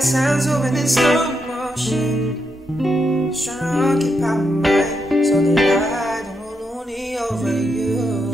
like sounds moving in slow motion. Just trying to occupy my mind so that I don't go lonely over you.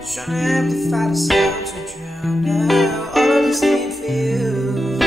Just trying to amplify the sound to drown out all of this need for you.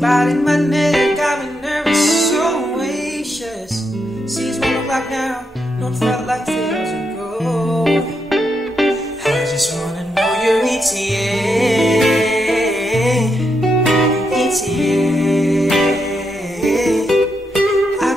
Body my neck, got me nervous, so anxious. Sees what I look now, don't feel like things ago.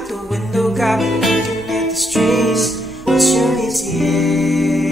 The window, looking at the streets. What's your ETA?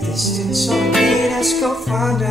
Distance let's go find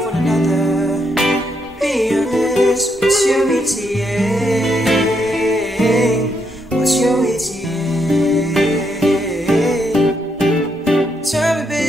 one another. Be?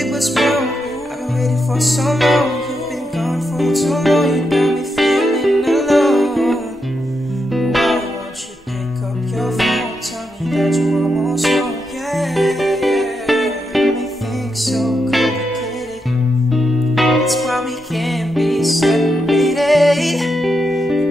Me, babe, wrong? I've been waiting for so long. You've been gone for too long. You got me feeling alone. Why won't you pick up your phone? Tell me that you're almost home. Yeah, yeah. Me think so complicated. That's why we can't be separated.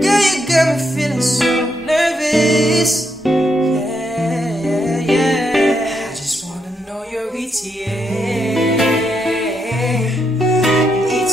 Girl, you got me feeling so nervous. Yeah, yeah, yeah. I just wanna know your E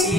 lights,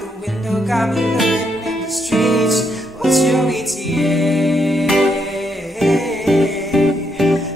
the window, got me looking in the streets. What's your ETA?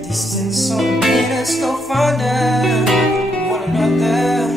Distance on minutes, go further. One another,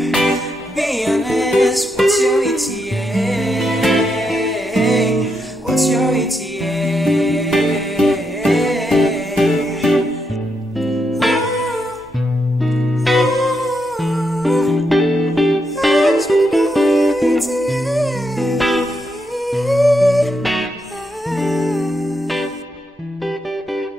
be honest. What's your ETA?